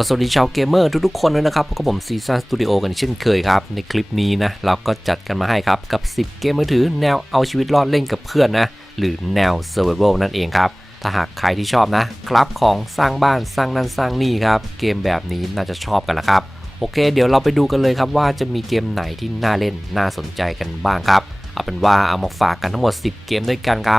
ก็สวัสดีชาวเกมเมอร์ทุกๆคนด้วยนะครับพบกับผมซีซันสตูดิโอกันเช่นเคยครับ ในคลิปนี้นะ เราก็จัดกันมาให้ครับ กับ 10 เกมมือถือแนวเอาชีวิตรอดเล่นกับเพื่อนนะ หรือแนว Survival นั่นเองครับ ถ้าหากใครที่ชอบนะ ครับของสร้างบ้านสร้างนั่นสร้างนี่ครับ เกมแบบนี้น่าจะชอบกันละครับ โอเค เดี๋ยวเราไปดูกันเลยครับว่าจะมีเกมไหนที่น่าเล่นน่าสนใจกันบ้างครับเอาเป็นว่าเอามาฝากกันทั้งหมด 10 เกมด้วยกันครั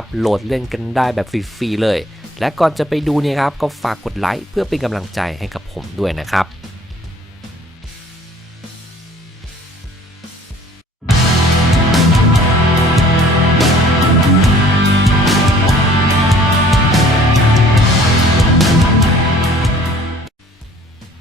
บโหลดเล่นกันได้แบบฟรีๆเลย และก่อนจะไปดูเนี่ยครับก็ฝากกดไลค์เพื่อเป็นกำลังใจให้กับผมด้วยนะครับ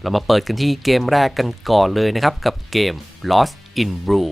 เรามาเปิดกันที่เกมแรกกันก่อนเลยนะครับ กับเกม Lost in Blue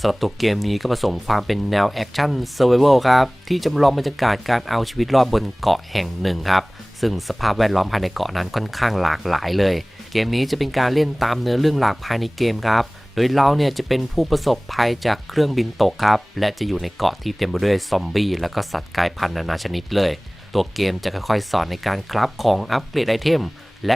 สำหรับตัวเกมนี้ก็ผสมความเป็นแนวแอคชั่นเซอร์ไวลครับ ที่จำลองบรรยากาศการเอาชีวิตรอดบนเกาะแห่งหนึ่งครับ ซึ่งสภาพแวดล้อมภายในเกาะนั้นค่อนข้างหลากหลายเลย เกมนี้จะเป็นการเล่นตามเนื้อเรื่องหลักภายในเกมครับ โดยเราเนี่ยจะเป็นผู้ประสบภัยจากเครื่องบินตกครับ และจะอยู่ในเกาะที่เต็มไปด้วยซอมบี้และก็สัตว์กายพันธุ์นานาชนิดเลย ตัวเกมจะค่อยๆสอนในการคราฟของอัปเกรดไอเทมและ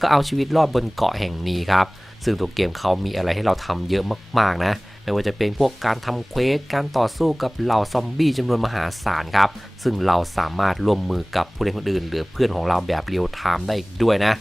ก็เอาชีวิตรอดบนเกาะแห่งนี้ครับซึ่งตัวเกมเขามีอะไรให้เราทำเยอะมากๆนะ ไม่ว่าจะเป็นพวกการทำเควสการต่อสู้กับเหล่าซอมบี้จำนวนมหาศาลครับ ซึ่งเราสามารถร่วมมือกับผู้เล่นคนอื่น หรือเพื่อนของเราแบบเรียลไทม์ได้อีกด้วยนะ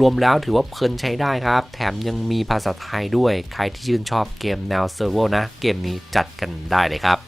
รวมๆแล้วถือว่าเพลินใช้ได้ครับ แถมยังมีภาษาไทยด้วย ใครที่ชื่นชอบเกมแนวเซอร์โวนะ เกมนี้จัดกันได้เลยครับ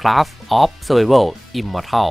Craft of Survival Immortal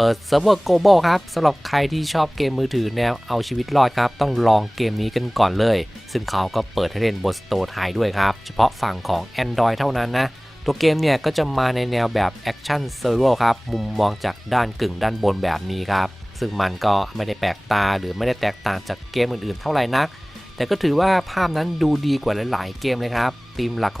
ปิดเซิร์ฟเวอร์ global ครับสำหรับใครที่ชอบเกมมือถือแนวเอาชีวิตรอดครับ ต้องลองเกมนี้กันก่อนเลย ซึ่งเขาก็เปิดให้เล่นบนสโตร์ไทยด้วยครับ เฉพาะฝั่งของ Android เท่านั้นนะตัวเกมเนี่ยก็จะมาในแนวแบบแอคชั่นเซอร์โครับ มุมมองจากด้านกึ่งด้านบนแบบนี้ครับ ซึ่งมันก็ไม่ได้แปลกตาหรือไม่ได้แตกต่างจากเกมอื่นๆ เท่าไหร่นัก แต่ก็ถือว่าภาพนั้นดูดีกว่าหลายๆ เกมเลยครับธีมหลักข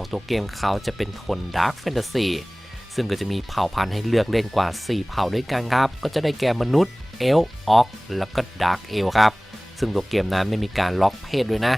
องตัวเกมเขาจะเป็นโทนดาร์ f แฟนตาซี ซึ่งก็จะมีเผ่าพันธุ์ให้เลือกเล่นกว่า 4 เผ่าด้วยกันครับ ก็จะได้แก่มนุษย์เอลออกแล้วก็ดาร์กเอลครับ ซึ่งตัวเกมนั้นไม่มีการล็อกเพศด้วยนะ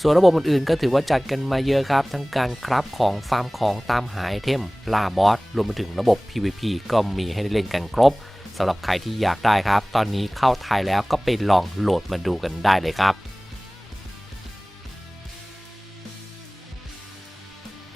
ส่วนระบบอื่นๆ ก็ถือว่าจัดกันมาเยอะครับ ทั้งการคราฟของฟาร์มของตามหาไอเทมล่าบอสรวมไปถึงระบบ PVP ก็มีให้ได้เล่นกันครบสำหรับใครที่อยากได้ครับ ตอนนี้เข้าไทยแล้วก็ไปลองโหลดมาดูกันได้เลยครับ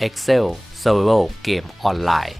Excel Survival Game Online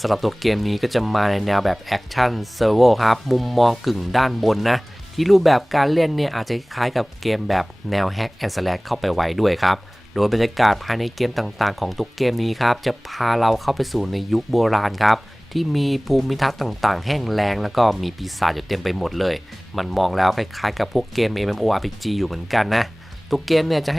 สำหรับตัวเกมนี้ก็จะมาในแนวแบบแอคชั่นเซอร์โวครับ มุมมองกึ่งด้านบนนะ ที่รูปแบบการเล่นเนี่ยอาจจะคล้ายกับเกมแบบแนวแฮกแอนด์สแลเข้าไปไว้ด้วยครับ โดยบรรยากาศภายในเกมต่างๆ ของตัวเกมนี้ครับ จะพาเราเข้าไปสู่ในยุคโบราณครับที่มีภูมิทัศน์ต่างๆ แห้งแล้งแล้วก็มีปีศาจอยู่เต็มไปหมดเลย มันมองแล้วคล้ายๆ กับพวกเกม MMORPG อยู่เหมือนกันนะ ตัวเกมเนี่ยจะใ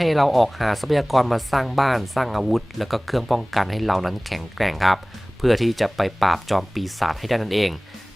ห้เราออกหาทรัพยากรมาสร้างบ้าน สร้างอาวุธ แล้วก็เครื่องป้องกันให้เรานั้นแข็งแกร่งครับ เพื่อที่จะไปปราบจอมปีศาจให้ได้นั่นเอง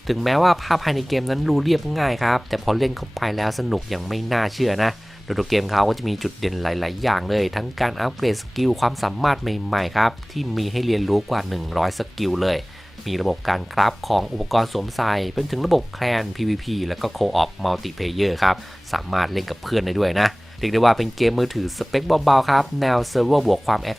ถึงแม้ว่าภาพภายในเกมนั้นดูเรียบง่ายครับ แต่พอเล่นเข้าไปแล้วสนุกอย่างไม่น่าเชื่อนะโดยตัวเกมเขาก็จะมีจุดเด่นหลาย ๆ อย่างเลย ทั้งการอัปเกรดสกิลความสามารถใหม่ ๆ ครับ ที่มีให้เรียนรู้กว่า 100 สกิลเลย มีระบบการคราฟของอุปกรณ์สวมใส่เป็นถึงระบบแคลน PVP แล้วก็ Co-op Multiplayer ครับ สามารถเล่นกับเพื่อนได้ด้วยนะเรียกได้ว่าเป็นเกมมือถือสเปคเบา ๆ ครับ แนวเซิร์ฟเวอร์บวกความแอค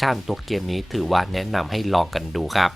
ชั่นตัวเกมนี้ถือว่าแนะนำให้ลองกันดูครับ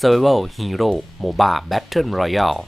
Survival Hero MOBA Battle Royale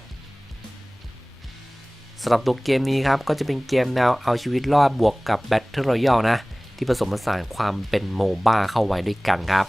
สำหรับตัวเกมนี้ครับ ก็จะเป็นเกมแนวเอาชีวิตรอดบวกกับ Battle Royale นะ ที่ผสมผสานความเป็นโมบ้าเข้าไว้ด้วยกันครับ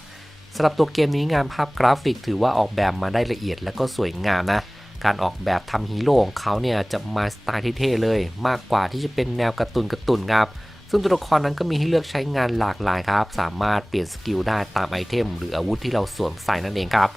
สำหรับตัวเกมนี้งานภาพกราฟิกถือว่าออกแบบมาได้ละเอียดและก็สวยงามนะ การออกแบบทำฮีโร่ของเขาเนี่ยจะมาสไตล์เท่ๆเลย มากกว่าที่จะเป็นแนวการ์ตูนการ์ตูนครับ ซึ่งตัวละครนั้นก็มีให้เลือกใช้งานหลากหลายครับ สามารถเปลี่ยนสกิลได้ตามไอเทมหรืออาวุธที่เราสวมใส่นั่นเองครับ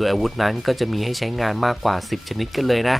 ดยอาวุธนั้นก็จะมีให้ใช้งานมากกว่า 10 ชนิดกันเลยนะ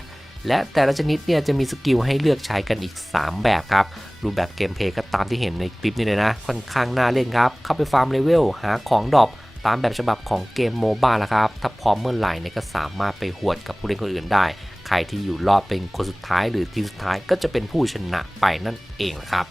และแต่ละชนิดเนี่ยจะมีสกิลให้เลือกใช้กันอีก 3 แบบครับ รูปแบบเกมเพลย์ก็ตามที่เห็นในคลิปนี้เลยนะ ค่อนข้างน่าเล่นครับ เข้าไปฟาร์มเลเวล หาของดรอปตามแบบฉบับของเกมโมบ้าละครับ ถ้าพร้อมเมื่อไหร่เนี่ยก็สามารถไปหวดกับผู้เล่นคนอื่นได้ ใครที่อยู่รอบเป็นคนสุดท้ายหรือทีมสุดท้ายก็จะเป็นผู้ชนะไปนั่นเองละครับ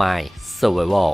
My Survival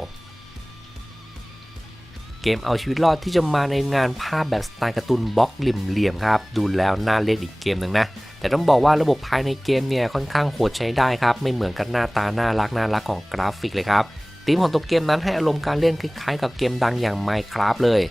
เกมเอาชีวิตรอดที่จะมาในงานภาพแบบสไตล์การ์ตูนบล็อกเหลี่ยมๆครับ ดูแล้วน่าเล่นอีกเกมหนึ่งนะ แต่ต้องบอกว่าระบบภายในเกมเนี่ยค่อนข้างโหดใช้ได้ครับ ไม่เหมือนกับหน้าตาน่ารักน่ารักของกราฟิกเลยครับธีมของตัวเกมนั้นให้อารมณ์การเล่นคล้ายๆกับเกมดังอย่าง Minecraft เลย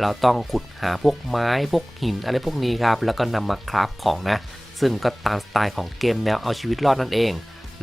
เราต้องขุดหาพวกไม้พวกหินอะไรพวกนี้ครับ แล้วก็นำมาคราฟของนะ ซึ่งก็ตามสไตล์ของเกมแนวเอาชีวิตรอดนั่นเอง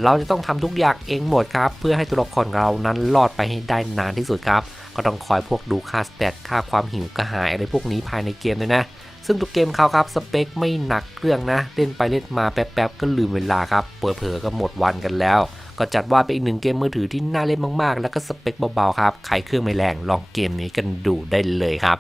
เราจะต้องทำทุกอย่างเองหมดครับ เพื่อให้ตัวละครเรานั้นรอดไปให้ได้นานที่สุดครับ ก็ต้องคอยพวกดูค่าสเตตค่าความหิวกระหายอะไรพวกนี้ภายในเกมเลยนะ ซึ่งตัวเกมเขาครับสเปคไม่หนักเครื่องนะ เล่นไปเล่นมาแป๊บๆก็ลืมเวลาครับเผลอๆก็หมดวันกันแล้ว ก็จัดว่าเป็นอีกหนึ่งเกมมือถือที่น่าเล่นมากๆ แล้วก็สเปคเบาๆครับใครเครื่องไม่แรงลองเกมนี้กันดูได้เลยครับ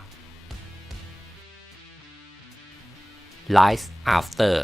Life After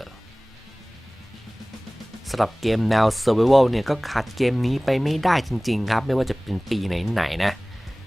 สำหรับเกมแนว Survival เนี่ยก็ขาดเกมนี้ไปไม่ได้จริงๆครับ ไม่ว่าจะเป็นปีไหนๆนะ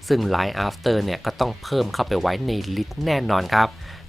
ซึ่ง Life After เนี่ยก็ต้องเพิ่มเข้าไปไว้ในลิสต์แน่นอนครับ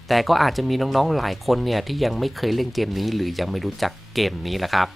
แต่ก็อาจจะมีน้องๆหลายคนเนี่ยที่ยังไม่เคยเล่นเกมนี้หรือยังไม่รู้จักเกมนี้แหละครับ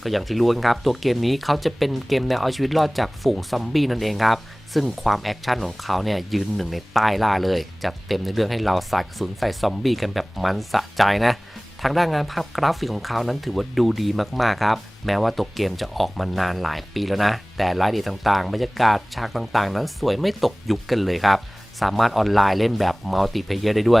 ก็อย่างที่รู้กันครับ ตัวเกมนี้เขาจะเป็นเกมแนวเอาชีวิตรอดจากฝูงซอมบี้นั่นเองครับ ซึ่งความแอคชั่นของเขาเนี่ยยืนหนึ่งในใต้ล่าเลย จัดเต็มในเรื่องให้เราสาดกระสุนใส่ซอมบี้กันแบบมันสะใจนะ ทางด้านงานภาพกราฟิกของเขานั้นถือว่าดูดีมากๆครับ แม้ว่าตัวเกมจะออกมานานหลายปีแล้วนะ แต่รายละเอียดต่างๆ บรรยากาศฉากต่างๆ นั้นสวยไม่ตกยุคกันเลยครับ สามารถออนไลน์เล่นแบบมัลติเพเยอร์ได้ด้ว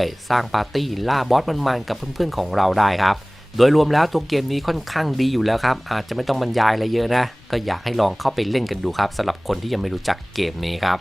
ย สร้างปาร์ตี้ล่าบอสมันๆกับเพื่อนๆของเราได้ครับโดยรวมแล้วตัวเกมนี้ค่อนข้างดีอยู่แล้วครับ อาจจะไม่ต้องบรรยายอะไรเยอะนะ ก็อยากให้ลองเข้าไปเล่นกันดูครับสำหรับคนที่ยังไม่รู้จักเกมนี้ครับ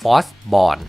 Force Born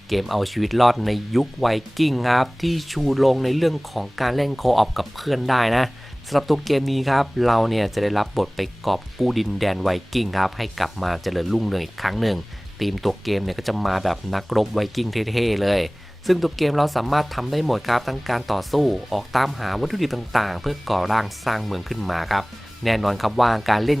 เกมเอาชีวิตรอดในยุคไวกิ้งครับ ที่ชูลงในเรื่องของการเล่นโคออปกับเพื่อนได้นะสำหรับตัวเกมนี้ครับ เราเนี่ยจะได้รับบทไปกอบกู้ดินแดนไวกิ้งครับ ให้กลับมาเจริญรุ่งเรืองอีกครั้งหนึ่งทีมตัวเกมเนี่ยก็จะมาแบบนักรบไวกิ้งเท่ๆเลย ซึ่งตัวเกมเราสามารถทำได้หมดครับทั้งการต่อสู้ออกตามหาวัตถุดิบต่างๆ เพื่อก่อร่างสร้างเมืองขึ้นมาครับแน่นอนครับว่าการเล่น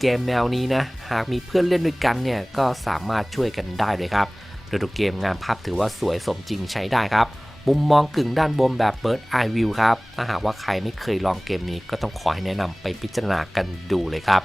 เกมแนวนี้นะ หากมีเพื่อนเล่นด้วยกันเนี่ยก็สามารถช่วยกันได้เลยครับ โดยตัวเกมงานภาพถือว่าสวยสมจริงใช้ได้ครับ มุมมองกึ่งด้านบนแบบ Bird Eye View ครับ ถ้าหากว่าใครไม่เคยลองเกมนี้ก็ต้องขอให้แนะนำไปพิจารณากันดูเลยครับ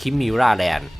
คิมิราแลนด์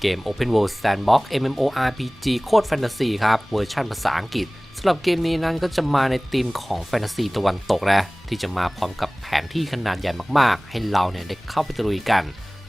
เกม Open World Sandbox MMORPG โคตรแฟนตาซีครับ เวอร์ชันภาษาอังกฤษ สำหรับเกมนี้นั้นก็จะมาในธีมของแฟนตาซีตะวันตกนะที่จะมาพร้อมกับแผนที่ขนาดใหญ่มากๆ ให้เราเนี่ยได้เข้าไปตะลุยกัน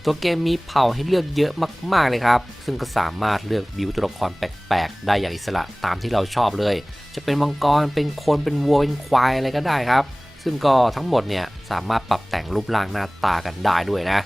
ตัวเกมมีเผ่าให้เลือกเยอะมากๆเลยครับ ซึ่งก็สามารถเลือกบิวตัวละครแปลกๆ ได้อย่างอิสระตามที่เราชอบเลย จะเป็นมังกรเป็นคนเป็นวัวเป็นควายอะไรก็ได้ครับ ซึ่งก็ทั้งหมดเนี่ยสามารถปรับแต่งรูปร่างหน้าตากันได้ด้วยนะ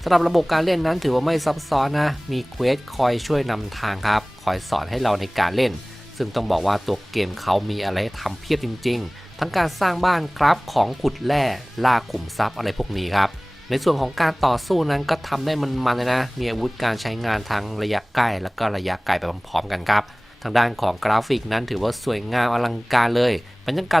สำหรับระบบการเล่นนั้นถือว่าไม่ซับซ้อนนะมีเควสคอยช่วยนำทางครับคอยสอนให้เราในการเล่น ซึ่งต้องบอกว่าตัวเกมเขามีอะไรทำเพียบจริง ๆ ทั้งการสร้างบ้านครับของขุดแร่ล่าขุมทรัพย์อะไรพวกนี้ครับ ในส่วนของการต่อสู้นั้นก็ทำได้มันๆเลยนะ มีอาวุธการใช้งานทั้งระยะใกล้ แล้วก็ระยะไกลไปพร้อมๆกันครับ ทางด้านของกราฟิกนั้นถือว่าสวยงามอลังการเลย บรรยากาศ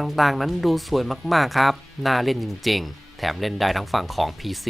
ต่างๆ นั้นดูสวยมากๆครับ น่าเล่นจริง ๆ แถมเล่นได้ทั้งฝั่งของ PC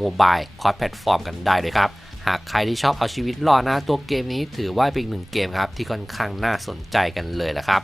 Mobile คอร์สแพลตฟอร์มกันได้เลยครับ หากใครที่ชอบเอาชีวิตรอดนะตัวเกมนี้ถือว่าเป็นหนึ่งเกมครับที่ค่อนข้างน่าสนใจกันเลยละครับ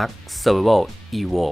Ark Survival Evo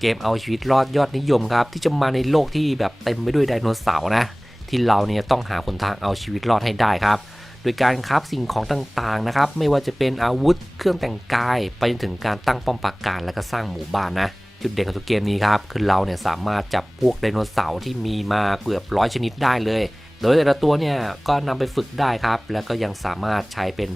เกมเอาชีวิตรอดยอดนิยมครับ ที่จะมาในโลกที่แบบเต็มไปด้วยไดโนเสาร์นะที่เราเนี่ยต้องหาหนทางเอาชีวิตรอดให้ได้ครับ โดยการคราฟสิ่งของต่างๆนะครับ ไม่ว่าจะเป็นอาวุธเครื่องแต่งกาย ไปจนถึงการตั้งป้อมปราการและก็สร้างหมู่บ้านนะ จุดเด่นของตัวเกมนี้ครับคือเราเนี่ยสามารถจับพวกไดโนเสาร์ที่มีมาเกือบร้อยชนิดได้เลย โดยแต่ละตัวเนี่ยก็นำไปฝึกได้ครับ แล้วก็ยังสามารถใช้เป็น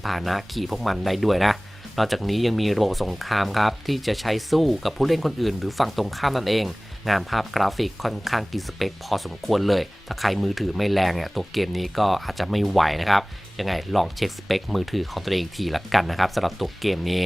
พาหนะขี่พวกมันได้ด้วยนะนอกจากนี้ยังมีระบบสงครามครับ ที่จะใช้สู้กับผู้เล่นคนอื่น หรือฝั่งตรงข้ามนั่นเอง งานภาพกราฟิกค่อนข้างกินสเปคพอสมควรเลย ถ้าใครมือถือไม่แรงเนี่ยตัวเกมนี้ก็อาจจะไม่ไหวนะครับ ยังไงลองเช็คสเปคมือถือของตัวเองอีกทีละกันนะครับสำหรับตัวเกมนี้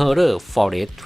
Horror Forest 3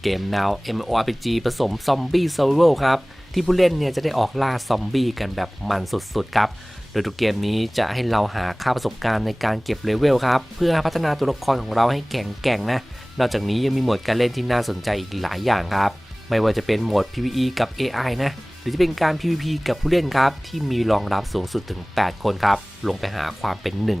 เกมแนว MMORPG ผสมซอมบี้ Survival ครับ ที่ผู้เล่นเนี่ยจะได้ออกล่าซอมบี้กันแบบมันสุดๆครับ โดยตัวเกมนี้จะให้เราหาค่าประสบการณ์ในการเก็บเลเวลครับ เพื่อพัฒนาตัวละครของเราให้แข็งแกร่งนะ นอกจากนี้ยังมีโหมดการเล่นที่น่าสนใจอีกหลายอย่างครับ ไม่ว่าจะเป็นโหมด PVE กับ AI นะหรือจะเป็นการ PVP กับผู้เล่นครับ ที่มีรองรับสูงสุดถึง 8 คนครับ ลงไปหาความเป็นหนึ่ง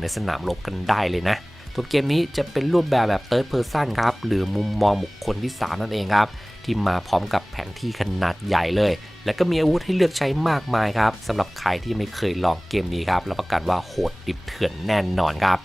ในสนามรบกันได้เลยนะ วเกมนี้จะเป็นรูปแบบแบบ Third Person ครับ หรือมุมมองบุคคลที่ 3 นั่นเองครับ ที่มาพร้อมกับแผนที่ขนาดใหญ่เลย และก็มีอาวุธให้เลือกใช้มากมายครับสำหรับใครที่ไม่เคยลองเกมนี้ครับรับประกันว่าโหดดิบเถื่อนแน่นอนครับ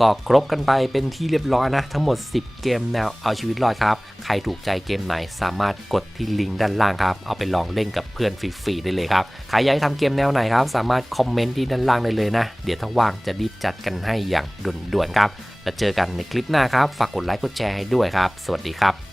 ก็ครบกันไปเป็นที่เรียบร้อยนะ ทั้งหมด 10 เกมแนวเอาชีวิตรอดครับ ใครถูกใจเกมไหนสามารถกดที่ลิงก์ด้านล่างครับ เอาไปลองเล่นกับเพื่อนฟรีๆได้เลยครับ ใครอยากทำเกมแนวไหนครับ สามารถคอมเมนต์ที่ด้านล่างได้เลยนะ เดี๋ยวถ้าว่างจะรีบจัดกันให้อย่างด่วนๆครับ แล้วเจอกันในคลิปหน้าครับ ฝากกดไลค์กดแชร์ให้ด้วยครับ สวัสดีครับ